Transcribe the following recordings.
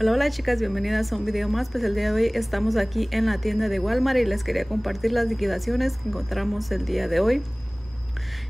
Hola, hola chicas, bienvenidas a un video más. Pues el día de hoy estamos aquí en la tienda de Walmart y les quería compartir las liquidaciones que encontramos el día de hoy.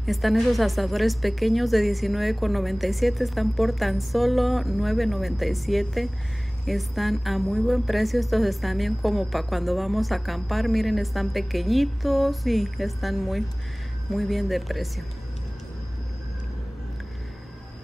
Están esos asadores pequeños de $19.97, están por tan solo $9.97. Están a muy buen precio, estos están bien como para cuando vamos a acampar. Miren, están pequeñitos y están muy, muy bien de precio.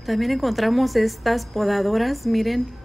También encontramos estas podadoras, miren,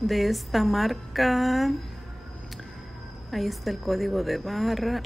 de esta marca. Ahí está el código de barra.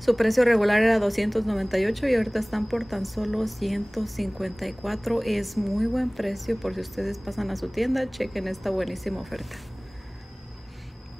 Su precio regular era 298 y ahorita están por tan solo 154. Es muy buen precio por si ustedes pasan a su tienda. Chequen esta buenísima oferta.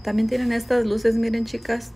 También tienen estas luces, miren chicas,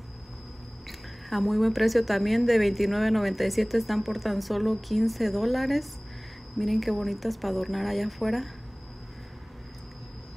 a muy buen precio también de 29.97 están por tan solo 15 dólares. Miren qué bonitas para adornar allá afuera.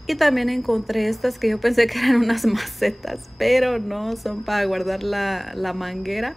Y también encontré estas que yo pensé que eran unas macetas, pero no, son para guardar la, la manguera.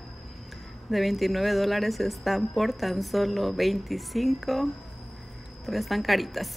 De 29 dólares están por tan solo 25. Todavía están caritas.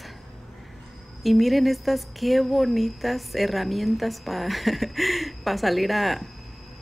Y miren estas qué bonitas herramientas para para salir a,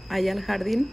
allá al jardín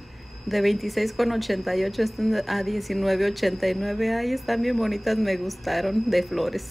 de 26,88 están a 19,89. Ahí están bien bonitas, me gustaron, de flores.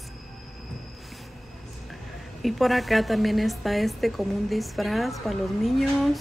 Y por acá también está este como un disfraz para los niños.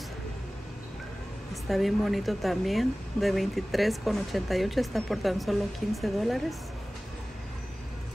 Está bien bonito también, de 23,88, está por tan solo 15 dólares.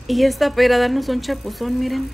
Y esta para darnos un chapuzón, miren,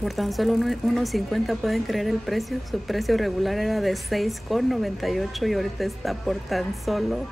por tan solo 1.50 pueden creer el precio. Su precio regular era de 6,98 y ahorita está por tan solo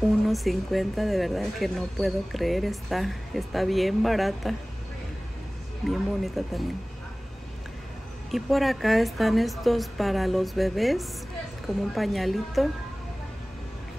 1.50. De verdad que no puedo creer. Está, está bien barata. Bien bonita también. Y por acá están estos para los bebés. Como un pañalito.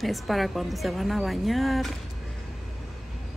Es para cuando se van a bañar.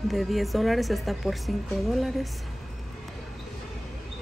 De 10 dólares está por 5 dólares.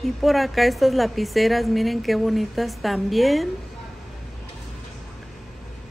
Y por acá estas lapiceras, miren qué bonitas también.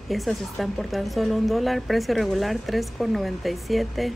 Esas están por tan solo un dólar, precio regular 3,97.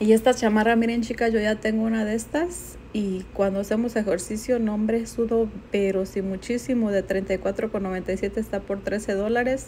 Y esta chamarra, miren chicas, yo ya tengo una de estas. Y cuando hacemos ejercicio, nombre sudo, pero sí muchísimo, de 34,97 está por 13 dólares.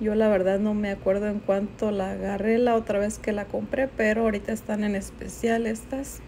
Yo la verdad no me acuerdo en cuánto la agarré la otra vez que la compré, pero ahorita están en especial estas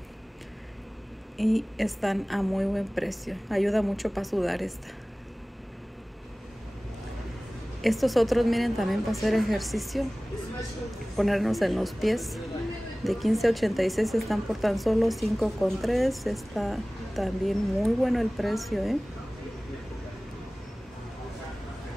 y están a muy buen precio. Ayuda mucho para sudar esta. Estos otros, miren, también para hacer ejercicio, ponernos en los pies. De 15 a 86 están por tan solo 5,3. Está también muy bueno el precio, ¿eh?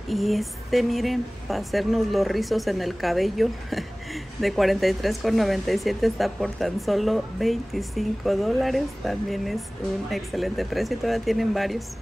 Y este, miren, para hacernos los rizos en el cabello. de 43,97 está por tan solo 25 dólares. También es un excelente precio y todavía tienen varios.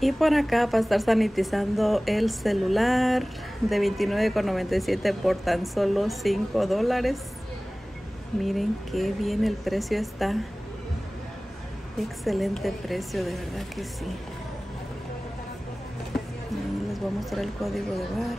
Y por acá para estar sanitizando el celular de 29,97 por tan solo 5 dólares. Miren qué bien el precio está. Excelente precio, de verdad que sí. les voy a mostrar el código de barra.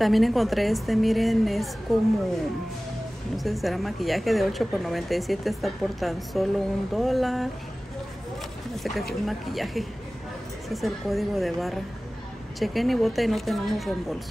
También encontré este, miren, es como, no sé si será maquillaje de 8,97, está por tan solo un dólar. Sé qué es maquillaje. Ese es el código de barra. Chequen y bota y no tenemos reembolso.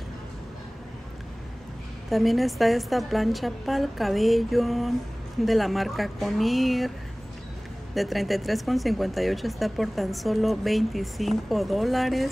También está esta plancha para el cabello de la marca Conir de 33,58 está por tan solo 25 dólares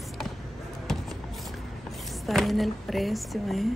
está bien el precio, ¿eh?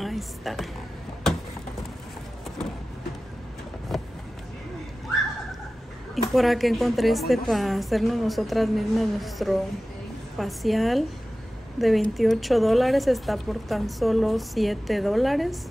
Ahí está. Y por aquí encontré este para hacernos nosotras mismas nuestro facial de 28 dólares. Está por tan solo 7 dólares.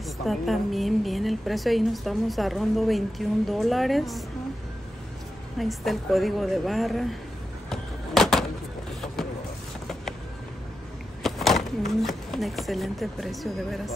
Está también bien el precio. Ahí nos estamos ahorrando 21 dólares. Ahí está el código de barra. Un excelente precio de veras.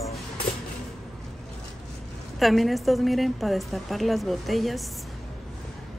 También estos miren para destapar las botellas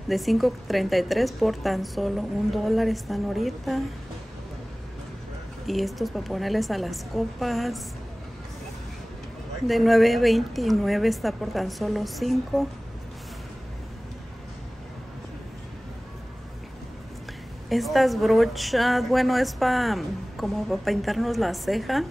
de 5.33 por tan solo un dólar están ahorita. Y estos para ponerles a las copas de 9.29 está por tan solo 5 estas brochas bueno es para como para pintarnos la ceja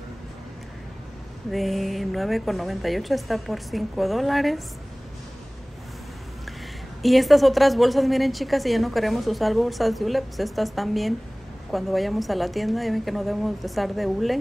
de 9.98 está por 5 dólares. Y estas otras bolsas miren chicas si ya no queremos usar bolsas de hule pues estas también cuando vayamos a la tienda ya ven que no debemos de usar de hule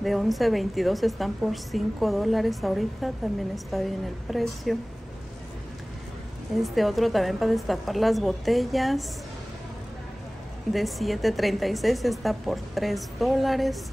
de 11.22 están por 5 dólares ahorita también está bien el precio. Este otro también para destapar las botellas de 7.36 está por 3 dólares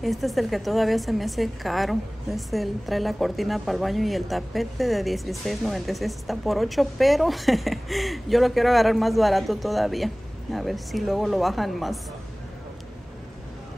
este es el que todavía se me hace caro es el trae la cortina para el baño y el tapete de 16.96 está por 8 pero yo lo quiero agarrar más barato todavía a ver si luego lo bajan más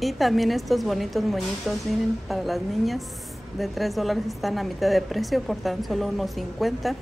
y también estos bonitos moñitos, miren, para las niñas de 3 dólares están a mitad de precio por tan solo unos 50.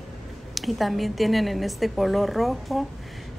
Y también tienen en este color rojo.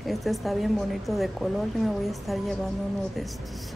Este está bien bonito de color. Yo me voy a estar llevando uno de estos.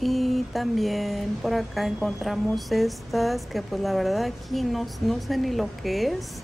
Y también por acá encontramos estas que pues la verdad aquí no, sé ni lo que es.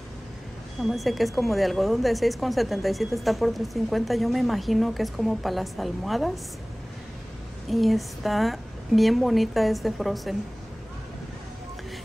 Vamos dice que es como de algodón de 6,77 está por 3.50. Yo me imagino que es como para las almohadas. Y está bien bonita este Frozen.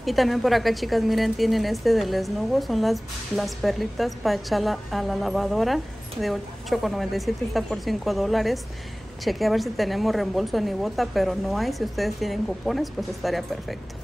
Y también por acá, chicas, miren, tienen este del esnugo. Son las, las perlitas para echarla a la lavadora. De 8,97 está por 5 dólares. Chequé a ver si tenemos reembolso ni bota, pero no hay. Si ustedes tienen cupones, pues estaría perfecto.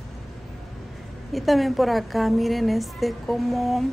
Y también por acá, miren este como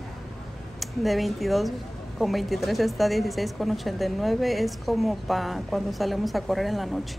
de 22 con 23 está 16 con 89 es como para cuando salemos a correr en la noche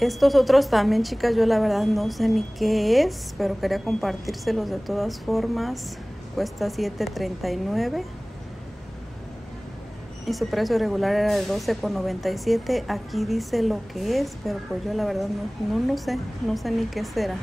estos otros también chicas yo la verdad no sé ni qué es pero quería compartírselos de todas formas. Cuesta 7.39 y su precio regular era de 12,97 aquí dice lo que es pero pues yo la verdad no, no, no sé no sé ni qué será.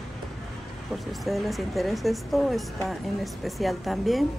Por si a ustedes les interesa esto está en especial también.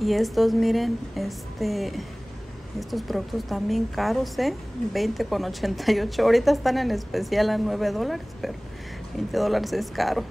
Y estos miren este estos productos también caros ¿eh? 20 con 88 ahorita están en especial a 9 dólares pero 20 dólares es caro.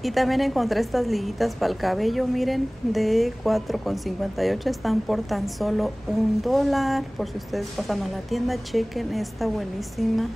Y también encontré estas liguitas para el cabello miren de 4 con 58 están por tan solo un dólar. Por si ustedes pasan a la tienda chequen esta buenísima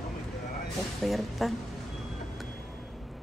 oferta.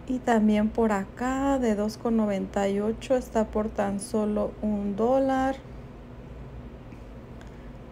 Y también por acá de 2,98 está por tan solo un dólar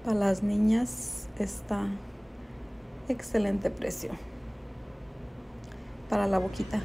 para las niñas está excelente precio para la boquita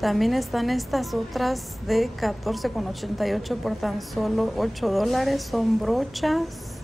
también están estas otras de 14,88 por tan solo 8 dólares son brochas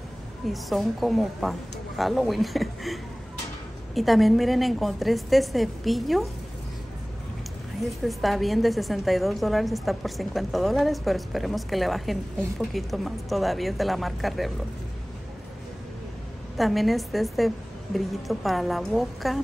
y son como para Halloween y también miren encontré este cepillo este está bien de 62 dólares, está por 50 dólares, pero esperemos que le bajen un poquito más todavía. Es de la marca Revlon. También este, este brillito para la boca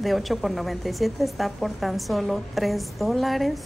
de 8,97 está por tan solo 3 dólares.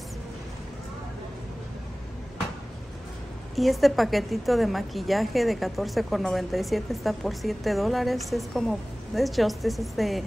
Y este paquetito de maquillaje de 14,97 está por 7 dólares. Es como, es Justice, es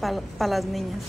para las niñas.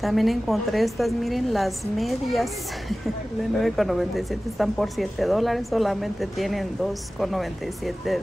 También encontré estas, miren, las medias de 9,97 están por 7 dólares. Solamente tienen 2,97 de,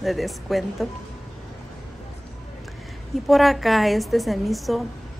de descuento. Y por acá este se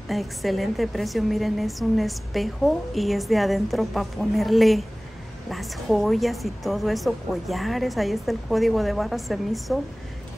excelente precio. Miren, es un espejo y es de adentro para ponerle las joyas y todo eso, collares. Ahí está el código de barra. Se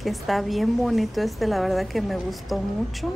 que está bien bonito este. La verdad que me gustó mucho.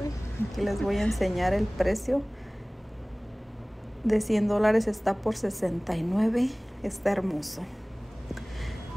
Aquí les voy a enseñar el precio. De 100 dólares está por 69. Está hermoso.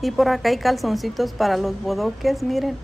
Y por acá hay calzoncitos para los bodoques. Miren.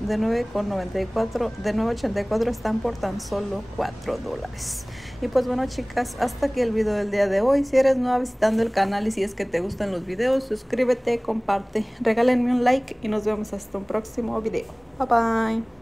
De 9,94. De 9,84 están por tan solo 4 dólares. Y pues bueno chicas, hasta aquí el video del día de hoy. Si eres nueva visitando el canal y si es que te gustan los videos, suscríbete, comparte, regálenme un like y nos vemos hasta un próximo video. Bye bye.